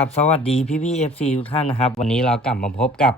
ครับสวัสดีพี่พี่เอฟซีทุกท่านนะครับ วันนี้เรากลับมาพบกับ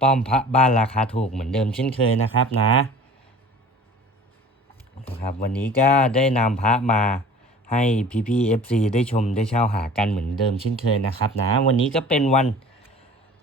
ป้อมพระบ้านราคาถูกเหมือนเดิมเช่นเคยนะครับนะนะครับ วันนี้ก็ได้นำพระมาให้พี่พี่เอฟซีได้ชมได้เช่าหากันเหมือนเดิมเช่นเคยนะครับนะ วันนี้ก็เป็นวัน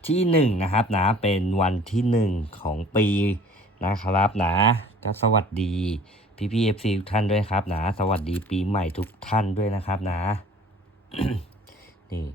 ที่หนึ่งนะครับนะเป็นวันที่หนึ่งของปีนะครับนะก็สวัสดีพี่พี่เอฟซีทุกท่านด้วยครับนะ สวัสดีปีใหม่ทุกท่านด้วยนะครับนะ นี่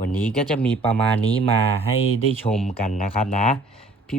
วันนี้ก็จะมีประมาณนี้มาให้ได้ชมกันนะครับนะ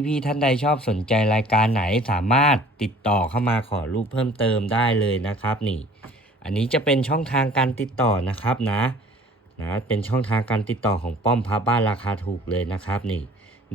พี่ๆท่านใดชอบสนใจรายการไหนสามารถติดต่อเข้ามาขอรูปเพิ่มเติมได้เลยนะครับนี่ อันนี้จะเป็นช่องทางการติดต่อนะครับนะนะเป็นช่องทางการติดต่อของป้อมพระบ้านราคาถูกเลยนะครับนี่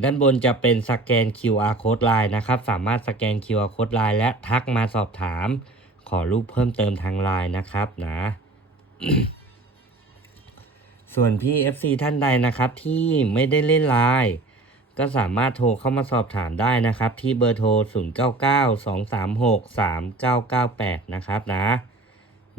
ด้านบนจะเป็นสแกน QR code line นะครับ สามารถสแกน QR code line และทักมาสอบถาม ขอรูปเพิ่มเติมทางไลน์นะครับนะ ส่วนพี่ FC ท่านใดนะครับที่ไม่ได้เล่นไลน์ก็สามารถโทรเข้ามาสอบถามได้นะครับ ที่เบอร์โทร 0992363998 นะครับนะ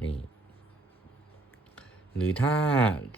นี่ หรือถ้า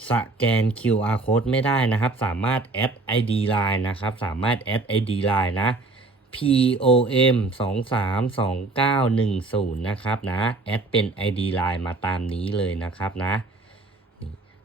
สแกน QR code ไม่ได้นะครับ สามารถแอด ID Line นะครับ สามารถแอด ID Line นะ POM 2 3 2 9 1 0 นะครับนะ แอดเป็น ID Line มาตามนี้เลยนะครับนะ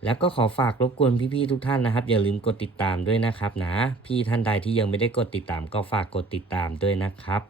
แล้วก็ขอฝากรบกวนพี่ๆทุกท่านนะครับ อย่าลืมกดติดตามด้วยนะครับนะ พี่ท่านใดที่ยังไม่ได้กดติดตาม ก็ฝากกดติดตามด้วยนะครับ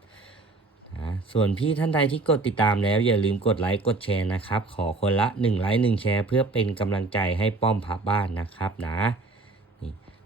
นะส่วนพี่ท่านใดที่กดติดตามแล้ว อย่าลืมกดไลค์กดแชร์นะครับ ขอคนละ1ไลค์1แชร์เพื่อเป็นกำลังใจให้ป้อมพับบ้านนะครับนะ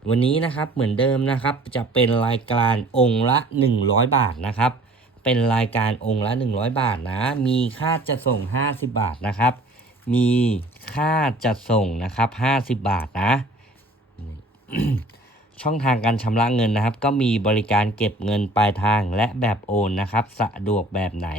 วันนี้นะครับเหมือนเดิมนะครับจะเป็นรายการองค์ละ 100 บาทนะครับ เป็นรายการองค์ละ 100 บาทนะ มีค่าจะส่ง 50 บาทนะครับ มีค่าจัดส่งนะครับ50บาทนะ ช่องทางการชำระเงินนะครับ ก็มีบริการเก็บเงินปลายทางและแบบโอนนะครับ สะดวกแบบไหน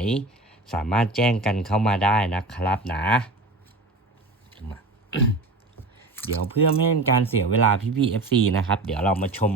สามารถแจ้งกันเข้ามาได้นะครับนะเดี๋ยวเพื่อไม่ให้การเสียเวลาพี่พี่ FC นะครับ เดี๋ยวเรามาชม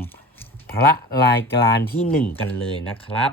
พระรายการที่หนึ่งกันเลยนะครับ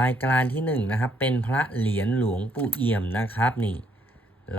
รายการที่หนึ่งนะครับเป็นพระเหรียญหลวงปู่เอี่ยมนะครับนี่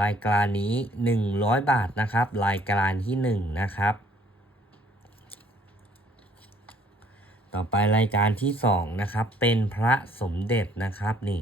รายการนี้หนึ่งร้อยบาทนะครับ รายการที่หนึ่งนะครับ ต่อไปรายการที่สองนะครับเป็นพระสมเด็จนะครับนี่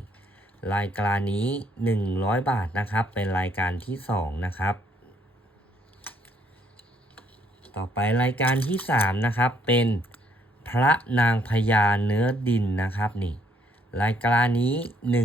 รายการนี้หนึ่งร้อยบาทนะครับ เป็นรายการที่สองนะครับต่อไปรายการที่สามนะครับเป็นพระนางพญาเนื้อดินนะครับนี่ รายการนี้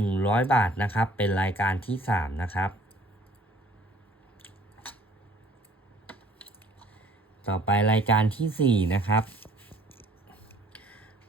100 บาทนะครับ เป็นรายการที่ 3 นะครับ ต่อไปรายการที่ 4 นะครับ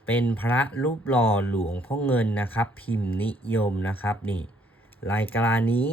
เป็นพระรูปหล่อหลวงพ่อเงินนะครับ พิมพ์นิยมนะครับนี่ รายการนี้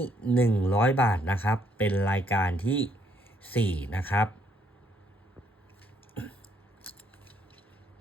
100 บาทนะครับ เป็นรายการที่ 4 นะครับ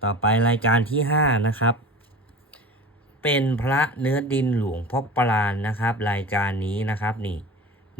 ต่อไปรายการที่ 5 นะครับ เป็นพระเนื้อดินหลวงพ่อปรานนะครับ รายการนี้นะครับนี่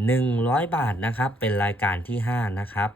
หนึ่งร้อยบาทนะครับ เป็นรายการที่ห้านะครับ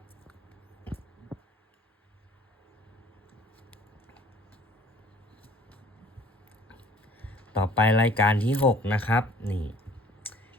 ต่อไปรายการที่หกนะครับนี่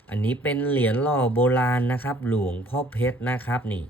อันนี้เป็นเหรียญหล่อโบราณนะครับ หลวงพ่อเพชรนะครับนี่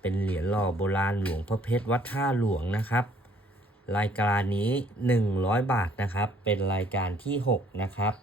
เป็นเหรียญหล่อโบราณหลวงพ่อเพชรวัดท่าหลวงนะครับ รายการนี้ 100 บาทนะครับ เป็นรายการที่ 6 นะครับ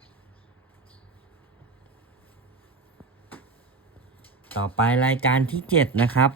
ต่อไปรายการที่ 7 นะครับ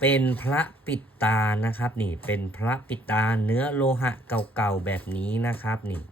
เป็นพระปิดตานะครับนี่เป็นพระปิดตาเนื้อโลหะเก่าๆแบบนี้นะครับนี่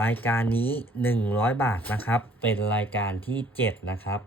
รายการนี้ 100 บาทนะครับ เป็นรายการที่ 7 นะครับ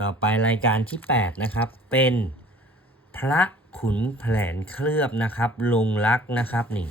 ต่อไปรายการที่ 8 นะครับ เป็นพระขุนแผนเคลือบนะครับ ลงรักนะครับนี่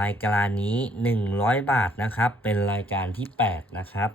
รายการนี้ 100 บาทนะครับ เป็นรายการที่ 8 นะครับ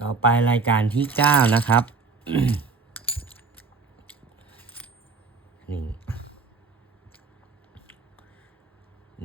ต่อไปรายการที่ 9 นะครับนี่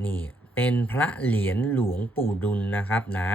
นี่ เป็นพระเหรียญหลวงปู่ดุลนะครับนะ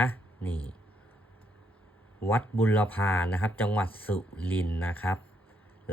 นี่ วัดบุรพานะครับ จังหวัดสุรินทร์นะครับ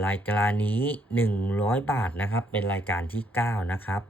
รายการนี้หนึ่งร้อยบาทนะครับ เป็นรายการที่เก้านะครับ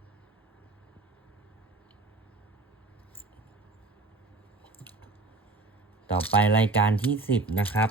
ต่อไปรายการที่สิบนะครับ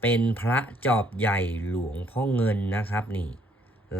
เป็นพระจอบใหญ่หลวงพ่อเงินนะครับนี่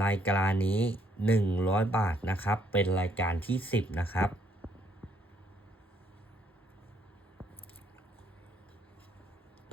รายการนี้ หนึ่งร้อยบาทนะครับ เป็นรายการที่สิบนะครับ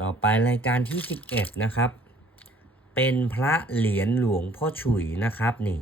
ต่อไปรายการที่สิบเอ็ดนะครับ เป็นพระเหรียญหลวงพ่อฉุยนะครับนี่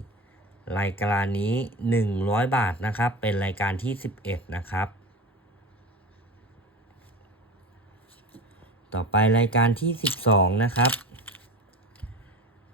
รายการนี้หนึ่งร้อยบาทนะครับ เป็นรายการที่สิบเอ็ดนะครับ ต่อไปรายการที่สิบสองนะครับ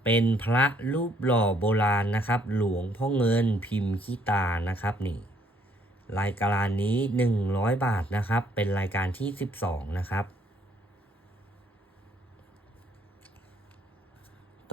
เป็นพระรูปหล่อโบราณนะครับ หลวงพ่อเงินพิมพ์ขี้ตานะครับนี่รายการนี้หนึ่งร้อยบาทนะครับ เป็นรายการที่สิบสองนะครับ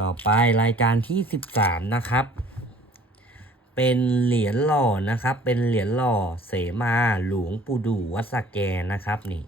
ต่อไปรายการที่สิบสามนะครับ เป็นเหรียญหล่อนะครับ เป็นเหรียญหล่อเสมาหลวงปู่ดูวัดสแกนะครับนี่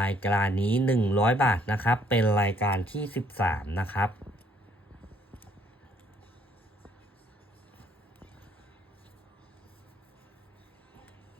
รายการนี้หนึ่งร้อยบาทนะครับ เป็นรายการที่สิบสามนะครับ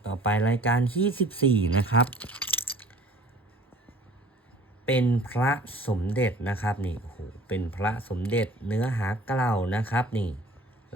ต่อไปรายการที่สิบสี่นะครับ เป็นพระสมเด็จนะครับนี่โอ้โหเป็นพระสมเด็จเนื้อหาเกล่านะครับนี่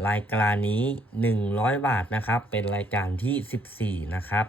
รายการนี้หนึ่งร้อยบาทนะครับ เป็นรายการที่สิบสี่นะครับ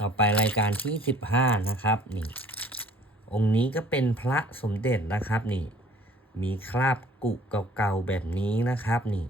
ต่อไปรายการที่สิบห้านะครับนี่ องค์นี้ก็เป็นพระสมเด็จนะครับนี่ มีคราบกุเก่าๆแบบนี้นะครับนี่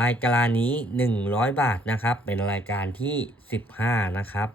รายการนี้หนึ่งร้อยบาทนะครับ เป็นรายการที่สิบห้านะครับ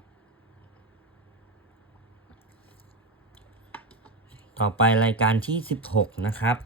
ต่อไปรายการที่สิบหกนะครับ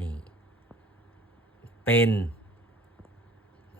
นี่ เป็น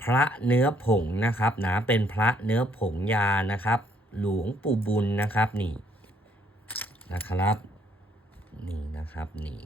พระเนื้อผงนะครับนะเป็นพระเนื้อผงยานะครับ หลวงปู่บุญนะครับนี่นะครับนี่นะครับนี่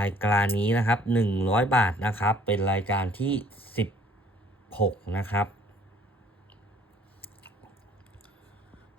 รายการนี้นะครับหนึ่งร้อยบาทนะครับ เป็นรายการที่สิบหกนะครับ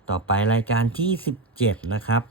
ต่อไปรายการที่สิบเจ็ดนะครับ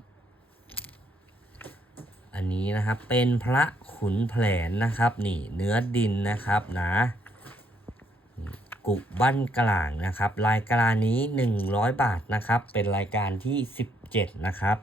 อันนี้นะครับเป็นพระขุนแผนนะครับ นี่เนื้อดินนะครับนะนี่ กุบ้านกลางนะครับ รายการนี้หนึ่งร้อยบาทนะครับ เป็นรายการที่สิบเจ็ดนะครับ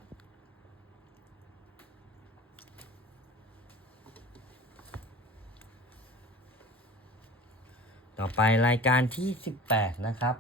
ต่อไปรายการที่สิบแปดนะครับ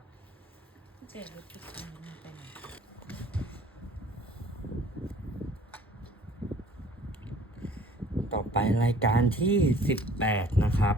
ต่อไปรายการที่สิบแปดนะครับ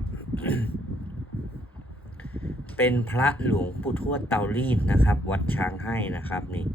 เป็นพระหลวงปู่ทวดเตารีดนะครับ วัดช้างให้นะครับนี่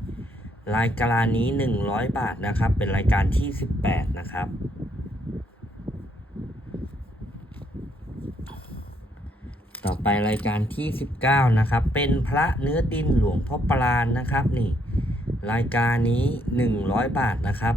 รายการนี้หนึ่งร้อยบาทนะครับ เป็นรายการที่สิบแปดนะครับ ต่อไปรายการที่สิบเก้านะครับ เป็นพระเนื้อดินหลวงพ่อปราณนะครับนี่ รายการนี้หนึ่งร้อยบาทนะครับ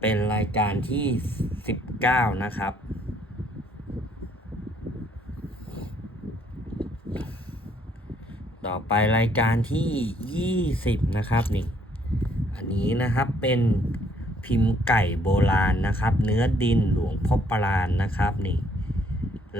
เป็นรายการที่สิบเก้านะครับ ต่อไปรายการที่ยี่สิบนะครับนี่ อันนี้นะครับเป็นพิมพ์ไก่โบราณนะครับ เนื้อดินหลวงพ่อปราณนะครับนี่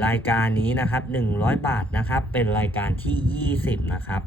รายการนี้นะครับหนึ่งร้อยบาทนะครับ เป็นรายการที่ยี่สิบนะครับ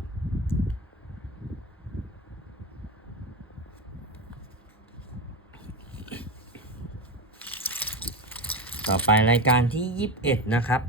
ต่อไปรายการที่ยี่สิบเอ็ดนะครับ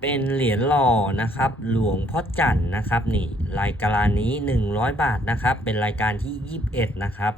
เป็นเหรียญหล่อนะครับ หลวงพ่อจันทร์นะครับนี่รายการนี้หนึ่งร้อยบาทนะครับ เป็นรายการที่ยี่สิบเอ็ดนะครับ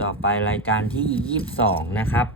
ต่อไปรายการที่ยี่สิบสองนะครับ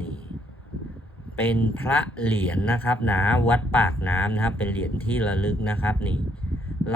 นี่เป็นพระเหรียญนะครับนะวัดปากน้ำนะครับ เป็นเหรียญที่ระลึกนะครับนี่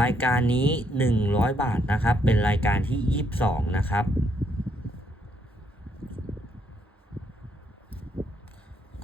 รายการนี้หนึ่งร้อยบาทนะครับ เป็นรายการที่ยี่สิบสองนะครับ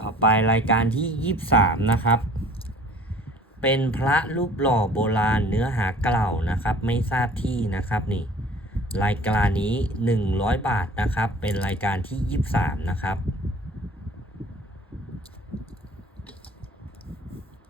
ต่อไปรายการที่ 23 นะครับ เป็นพระรูปหล่อโบราณเนื้อหาเก่านะครับ ไม่ทราบที่นะครับนี่ รายการนี้ 100 บาทนะครับ เป็นรายการที่ 23 นะครับ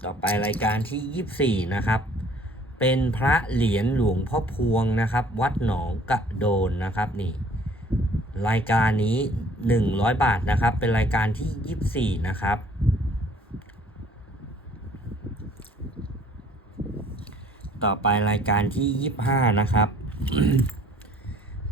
ต่อไปรายการที่ 24 นะครับ เป็นพระเหรียญหลวงพ่อพวงนะครับ วัดหนองกระโดนนะครับนี่ รายการนี้ 100 บาทนะครับ เป็นรายการที่ 24 นะครับ ต่อไปรายการที่ 25 นะครับ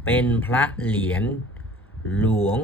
เป็นพระเหรียญหลวง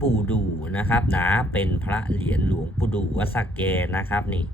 ปู่ดูนะครับนะเป็นพระเหรียญหลวงปู่ดูวัสแกนะครับนี่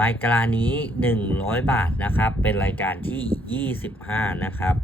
รายการนี้ 100 บาทนะครับ เป็นรายการที่ 25 นะครับ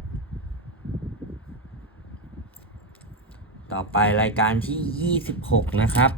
ต่อไปรายการที่ 26 นะครับ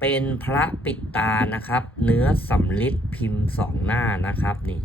เป็นพระปิดตานะครับ เนื้อสำลิดพิมพ์สองหน้านะครับนี่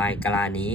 รายการนี้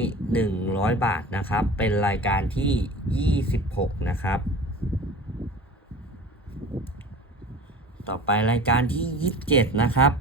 100 บาทนะครับ เป็นรายการที่ 26 นะครับ ต่อไปรายการที่ 27 นะครับ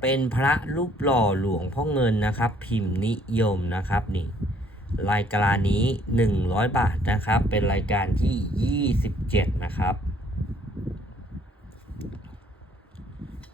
เป็นพระรูปหล่อหลวงพ่อเงินนะครับ พิมพ์นิยมนะครับนี่ รายการนี้ 100 บาทนะครับ เป็นรายการที่ 27 นะครับ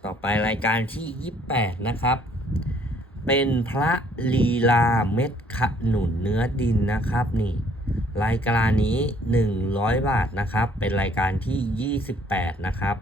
ต่อไปรายการที่ 28 นะครับ เป็นพระลีลาเม็ดขนุนเนื้อดินนะครับนี่รายการนี้ 100 บาทนะครับ เป็นรายการที่ 28 นะครับ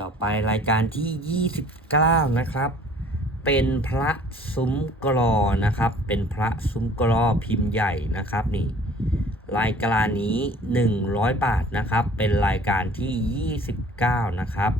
ต่อไปรายการที่ 29 นะครับ เป็นพระซุ้มกรอนะครับ เป็นพระซุ้มกรอพิมพ์ใหญ่นะครับนี่รายการนี้ 100 บาทนะครับ เป็นรายการที่ 29 นะครับ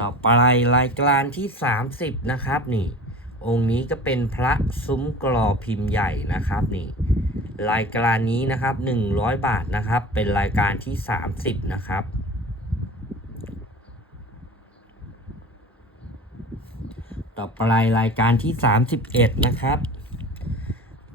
ต่อไปรายการที่ 30 นะครับนี่ องค์นี้ก็เป็นพระซุ้มกรอพิมพ์ใหญ่นะครับนี่รายการนี้นะครับ 100 บาทนะครับ เป็นรายการที่ 30 นะครับ ต่อไปรายการที่ 31 นะครับ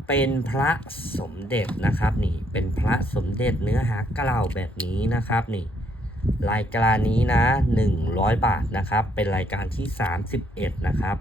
เป็นพระสมเด็จนะครับนี่ เป็นพระสมเด็จเนื้อหากล่าวแบบนี้นะครับนี่ รายการนี้นะ 100 บาทนะครับ เป็นรายการที่ 31 นะครับ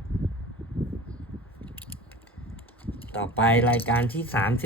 ต่อไปรายการที่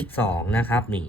32 นะครับนี่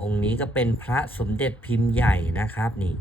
องค์นี้ก็เป็นพระสมเด็จพิมพ์ใหญ่นะครับนี่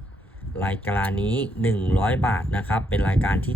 รายการนี้ 100 บาทนะครับ เป็นรายการที่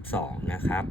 32 นะครับ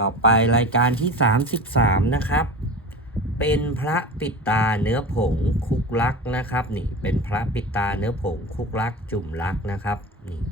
ต่อไปรายการที่ 33 นะครับ เป็นพระปิดตาเนื้อผงคุกลักนะครับนี่เป็นพระปิดตาเนื้อผงคุกลักจุ่มลักนะครับนี่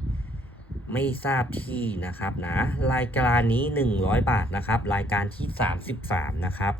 ไม่ทราบที่นะครับนะรายการนี้ 100 บาทนะครับ รายการที่ 33 นะครับ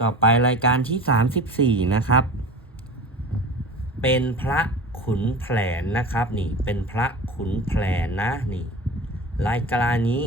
ต่อไปรายการที่ 34 นะครับ เป็นพระขุนแผนนะครับนี่เป็นพระขุนแผนนะนี่ รายการนี้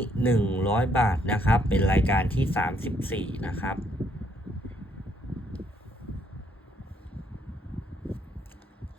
100 บาทนะครับ เป็นรายการที่ 34 นะครับ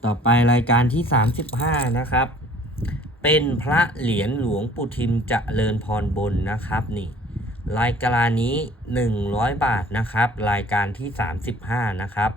ต่อไปรายการที่ 35 นะครับ เป็นพระเหรียญหลวงปู่ทิมเจริญพรบนนะครับนี่ รายการนี้ 100 บาทนะครับ รายการที่ 35 นะครับ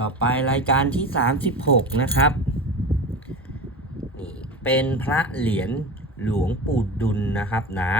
ต่อไปรายการที่ 36 นะครับ นี่เป็นพระเหรียญหลวงปู่ดุลนะครับนะ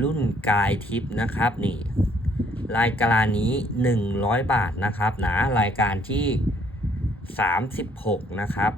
รุ่นกายทิพย์นะครับนี่ รายการนี้ 100 บาทนะครับนะรายการที่ 36 นะครับ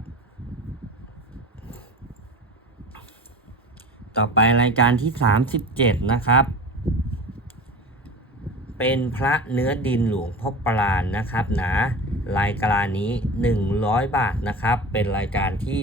ต่อไปรายการที่ 37 นะครับเป็นพระเนื้อดินหลวงพ่อปราณนะครับนะ รายการนี้ 100 บาทนะครับ เป็นรายการที่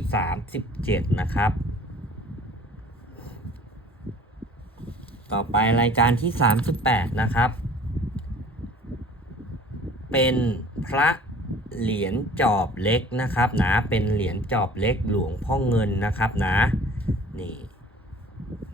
37 นะครับ ต่อไปรายการที่ 38 นะครับ เป็นพระเหรียญจอบเล็กนะครับนะเป็นเหรียญจอบเล็กหลวงพ่อเงินนะครับนะนี่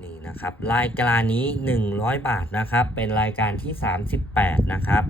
นี่นะครับรายการนี้ 100 บาทนะครับ เป็นรายการที่ 38 นะครับ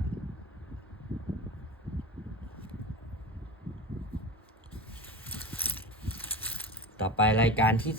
ต่อไปรายการที่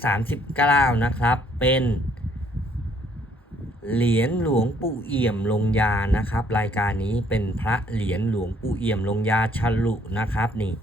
39 นะครับ เป็น เหรียญหลวงปู่เอี่ยมลงยานะครับ รายการนี้เป็นพระเหรียญหลวงปู่เอี่ยมลงยาฉลุนะครับนี่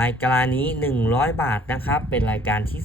รายการนี้ 100 บาทนะครับ เป็นรายการที่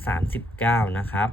39 นะครับ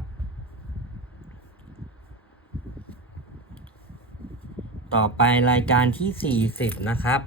ต่อไปรายการที่ 40 นะครับ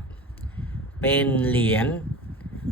เป็นเหรียญ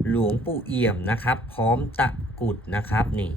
หลวงปู่เอี่ยมนะครับ พร้อมตะ กรุดนะครับนี่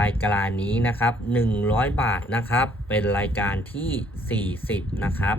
รายการนี้นะครับ 100 บาทนะครับ เป็นรายการที่ 40 นะครับ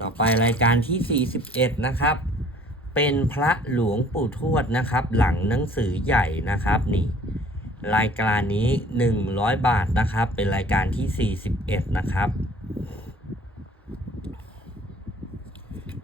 ต่อไปรายการที่ 41 นะครับ เป็นพระหลวงปู่ทวดนะครับ หลังหนังสือใหญ่นะครับนี่ รายการนี้ 100 บาทนะครับ เป็นรายการที่ 41 นะครับ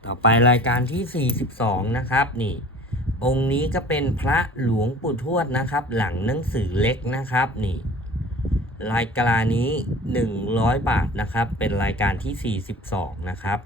ต่อไปรายการที่ 42 นะครับนี่ องค์นี้ก็เป็นพระหลวงปู่ทวดนะครับ หลังหนังสือเล็กนะครับนี่ รายการนี้ 100 บาทนะครับ เป็นรายการที่ 42 นะครับ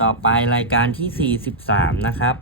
ต่อไปรายการที่ 43 นะครับ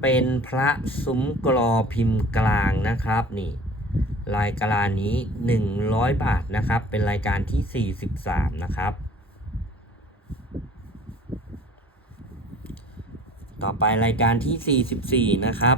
เป็นพระซุ้มกรอพิมพ์กลางนะครับนี่ รายการนี้ 100 บาทนะครับ เป็นรายการที่ 43 นะครับ ต่อไปรายการที่ 44 นะครับ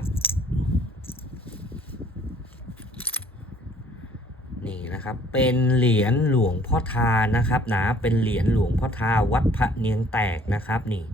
นี่นะครับ เป็นเหรียญหลวงพ่อทานะครับนะ เป็นเหรียญหลวงพ่อทาวัดพระเนียงแตกนะครับนี่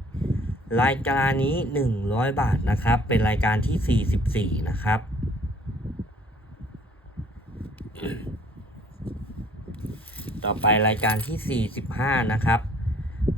รายการนี้ 100 บาทนะครับ เป็นรายการที่ 44 นะครับ ต่อไปรายการที่ 45 นะครับ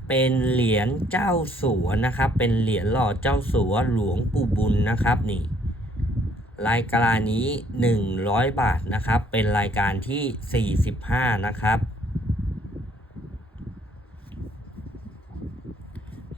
เป็นเหรียญเจ้าสัวนะครับ เป็นเหรียญหล่อเจ้าสัวหลวงปู่บุญนะครับนี่รายการนี้ 100 บาทนะครับ เป็นรายการที่ 45 นะครับ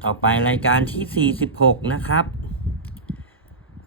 ต่อไปรายการที่ 46 นะครับ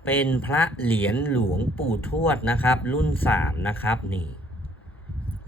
เป็นพระเหรียญหลวงปู่ทวดนะครับ รุ่น 3 นะครับนี่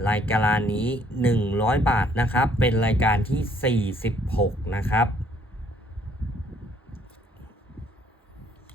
รายการนี้ 100 บาทนะครับ เป็นรายการที่ 46 นะครับ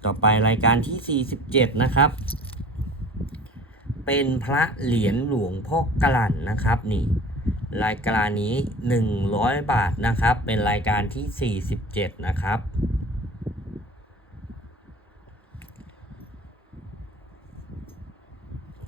ต่อไปรายการที่ 47 นะครับ เป็นพระเหรียญหลวงพ่อกลั่นนะครับนี่รายการนี้ 100 บาทนะครับ เป็นรายการที่ 47 นะครับ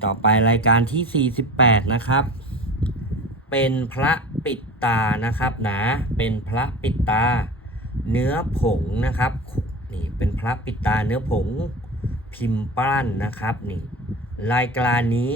ต่อไปรายการที่ 48 นะครับ เป็นพระปิดตานะครับนะเป็นพระปิดตา เนื้อผงนะครับนี่เป็นพระปิดตาเนื้อผงพิมพ์ปั้นนะครับนี่รายการนี้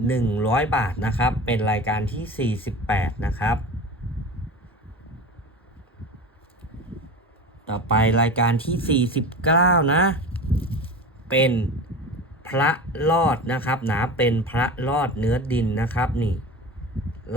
100 บาทนะครับ เป็นรายการที่ 48 นะครับ ต่อไปรายการที่ 49 นะ เป็น พระลอดนะครับหนะเป็นพระลอดเนื้อดินนะครับนี่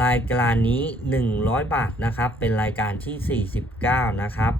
รายการนี้ 100 บาทนะครับ เป็นรายการที่ 49 นะครับ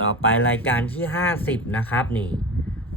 ต่อไปรายการที่ 50 นะครับนี่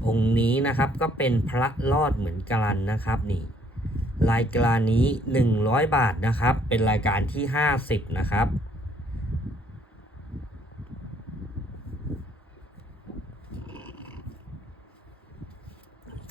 องค์นี้นะครับก็เป็นพระลอดเหมือนกันนะครับนี่รายการนี้ 100 บาทนะครับ เป็นรายการที่ 50 นะครับ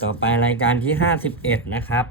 ต่อไปรายการที่51นะครับ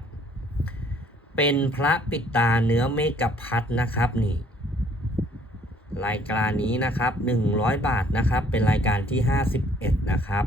เป็นพระปิดตาเนื้อเมกพัดนะครับนี่ รายการนี้นะครับ100บาทนะครับ เป็นรายการที่51นะครับ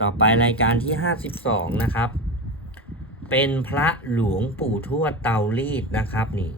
ต่อไปรายการที่52นะครับ เป็นพระหลวงปู่ทวดเตารีดนะครับนี่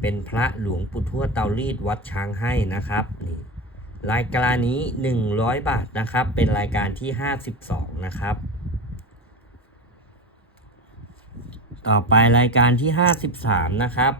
เป็นพระหลวงปู่ทวดเตารีดวัดช้างให้นะครับนี่ รายการนี้ 100 บาทนะครับ เป็นรายการที่ 52 นะครับ ต่อไปรายการที่ 53 นะครับ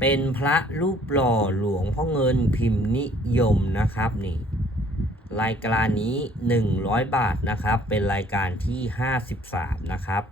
เป็นพระรูปหล่อหลวงพ่อเงินพิมพ์นิยมนะครับนี่รายการนี้ 100 บาทนะครับ เป็นรายการที่ 53 นะครับ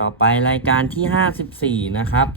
ต่อไปรายการที่ 54 นะครับ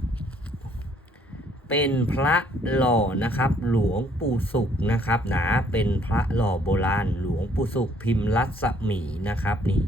เป็นพระหล่อนะครับ หลวงปู่สุขนะครับหนาเป็นพระหล่อโบราณ หลวงปู่สุขพิมพ์รัศมีนะครับนี่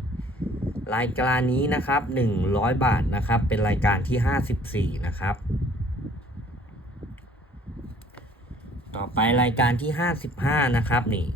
รายการนี้นะครับ 100 บาทนะครับ เป็นรายการที่ 54 นะครับ ต่อไปรายการที่ 55 นะครับนี่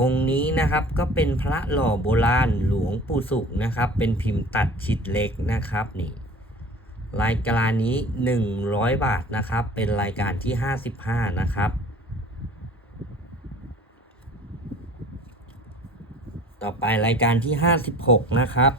องค์นี้นะครับก็เป็นพระหล่อโบราณหลวงปู่สุขนะครับ เป็นพิมพ์ตัดชิดเล็กนะครับนี่ รายการนี้ 100 บาทนะครับ เป็นรายการที่ 55 นะครับ ต่อไปรายการที่ 56 นะครับ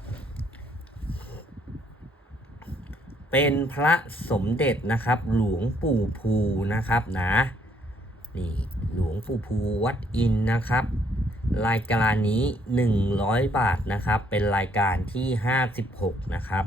เป็นพระสมเด็จนะครับ หลวงปู่ภูนะครับนะนี่หลวงปู่ภูวัดอินนะครับ รายการนี้ 100 บาทนะครับ เป็นรายการที่ 56 นะครับ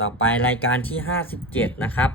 ต่อไปรายการที่ 57 นะครับ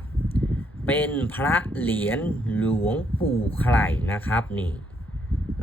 เป็นพระเหรียญหลวงปู่ไข่นะครับนี่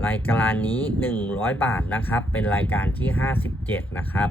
รายการนี้ 100 บาทนะครับ เป็นรายการที่ 57 นะครับ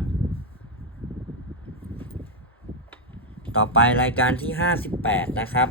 ต่อไปรายการที่ 58 นะครับ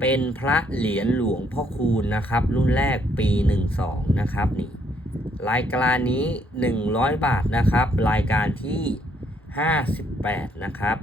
เป็นพระเหรียญหลวงพ่อคูณนะครับ รุ่นแรกปี 12 นะครับนี่รายการนี้ 100 บาทนะครับ รายการที่ 58 นะครับ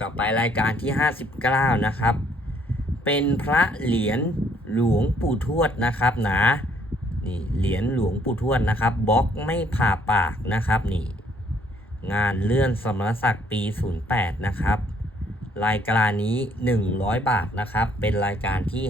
ต่อไปรายการที่ 59 นะครับ เป็นพระเหรียญหลวงปู่ทวดนะครับนะนี่เหรียญหลวงปู่ทวดนะครับบล็อกไม่ผ่าปากนะครับนี่งานเลื่อนสมรศักดิ์ปี 08 นะครับ รายการนี้ 100 บาทนะครับ เป็นรายการที่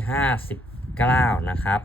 59 นะครับ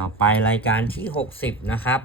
ต่อไปรายการที่ 60 นะครับ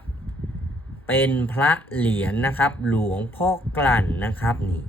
เป็นพระเหรียญนะครับ หลวงพ่อกลั่นนะครับนี่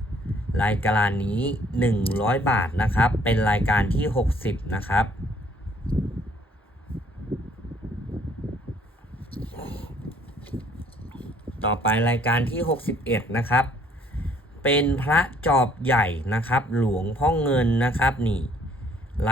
รายการนี้ 100 บาทนะครับ เป็นรายการที่ 60 นะครับ ต่อไปรายการที่ 61 นะครับ เป็นพระจอบใหญ่นะครับ หลวงพ่อเงินนะครับนี่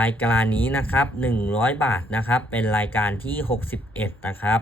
รายการนี้นะครับ100 บาทนะครับ เป็นรายการที่ 61 นะครับ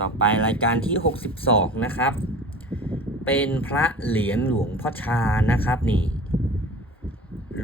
ต่อไปรายการที่ 62 นะครับ เป็นพระเหรียญหลวงพ่อชานะครับนี่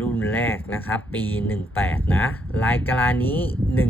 รุ่นแรกนะครับ ปี 18 นะ รายการนี้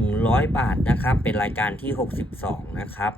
100 บาทนะครับ เป็นรายการที่ 62 นะครับ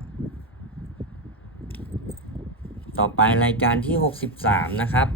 ต่อไปรายการที่ 63 นะครับ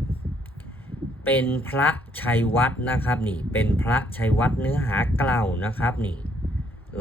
เป็นพระชัยวัดนะครับนี่ เป็นพระชัยวัดเนื้อหาเกล่านะครับนี่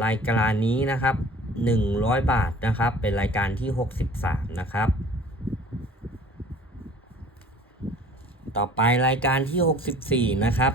รายการนี้นะครับ 100 บาทนะครับ เป็นรายการที่ 63 นะครับ ต่อไปรายการที่ 64 นะครับ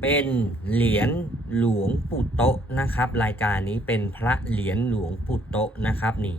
เป็นเหรียญหลวงปู่โตะนะครับ รายการนี้เป็นพระเหรียญหลวงปู่โตะนะครับนี่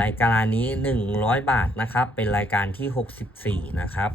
รายการนี้ 100 บาทนะครับ เป็นรายการที่ 64 นะครับ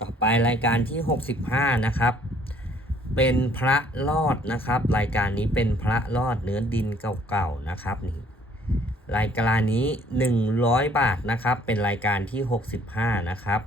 ต่อไปรายการที่ 65 นะครับ เป็นพระรอดนะครับ รายการนี้เป็นพระรอดเนื้อดินเก่าๆนะครับนี่รายการนี้ 100 บาทนะครับ เป็นรายการที่ 65 นะครับ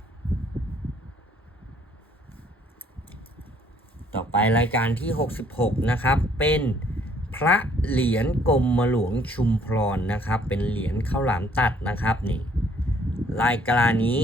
ต่อไปรายการที่ 66 นะครับ เป็น พระเหรียญกรมหลวงชุมพรนะครับ เป็นเหรียญข้าวหลามตัดนะครับนี่รายการนี้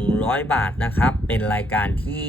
100 บาทนะครับ เป็นรายการที่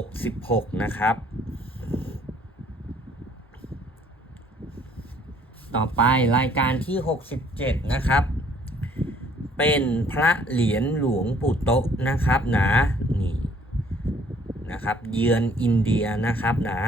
66 นะครับ ต่อไปรายการที่ 67 นะครับ เป็นพระเหรียญหลวงปู่โตะนะครับนะนี่นะครับ เยือนอินเดียนะครับนะ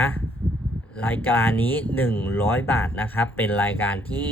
รายการนี้ 100 บาทนะครับ เป็นรายการที่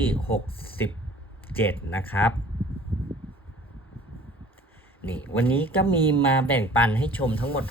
67 นะครับ นี่วันนี้ก็มีมาแบ่งปันให้ชมทั้งหมด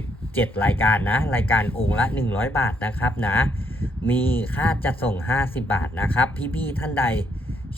67 รายการนะ รายการองค์ละ 100 บาทนะครับนะ มีค่าจะส่ง 50 บาทนะครับ พี่ๆท่านใด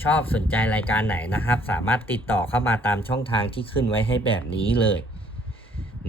ชอบสนใจรายการไหนนะครับ สามารถติดต่อเข้ามาตามช่องทางที่ขึ้นไว้ให้แบบนี้เลย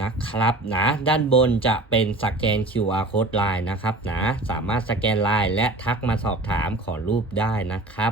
นะครับนะด้านบนจะเป็นสแกน QR code ไลน์นะครับนะสามารถสแกนไลน์และทักมาสอบถามขอรูปได้นะครับ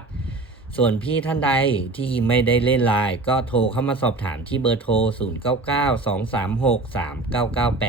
ส่วนพี่ท่านใดที่ไม่ได้เล่นไลน์ก็โทรเข้ามาสอบถามที่เบอร์โทร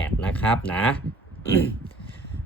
0992363998 นะครับนะ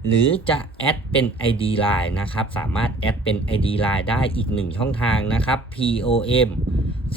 หรือจะแอดเป็น ID Line นะครับ สามารถแอดเป็น ID Line ได้อีกหนึ่งช่องทางนะครับ POM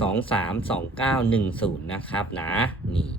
232910 นะครับนะนี่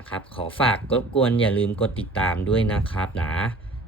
นะครับ ขอฝากรบกวนอย่าลืมกดติดตามด้วยนะครับนะ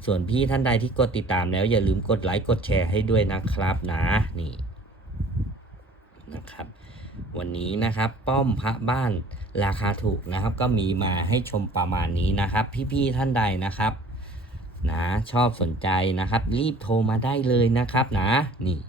ส่วนพี่ท่านใดที่กดติดตามแล้วอย่าลืมกดไลค์กดแชร์ให้ด้วยนะครับนะนี่นะครับ วันนี้นะครับป้อมพระบ้านราคาถูกนะครับ ก็มีมาให้ชมประมาณนี้นะครับ พี่ๆท่านใดนะครับนะชอบสนใจนะครับ รีบโทรมาได้เลยนะครับนะนี่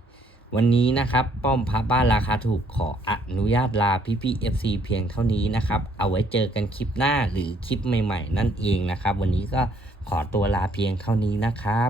วันนี้นะครับป้อมพระบ้านราคาถูกขออนุญาตลาพี่พี่เอฟซีเพียงเท่านี้นะครับ เอาไว้เจอกันคลิปหน้าหรือคลิปใหม่ ๆ นั่นเองนะครับ วันนี้ก็ขอตัวลาเพียงเท่านี้นะครับ